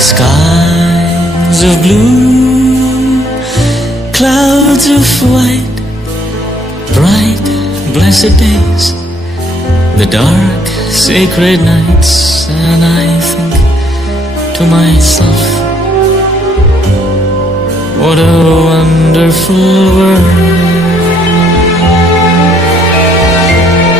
See skies of blue, clouds of white, bright, blessed days, the dark, sacred nights, and I think to myself, what a wonderful world.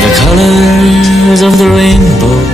The colors of the rainbow,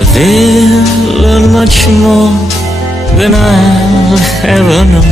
They'll learn much more than I'll ever know.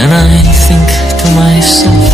And I think to myself,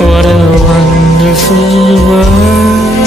what a wonderful world.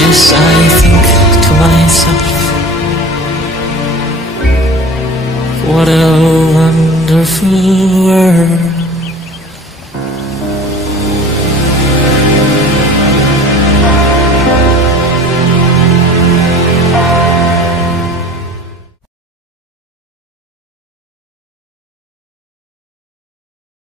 Yes, I think to myself, what a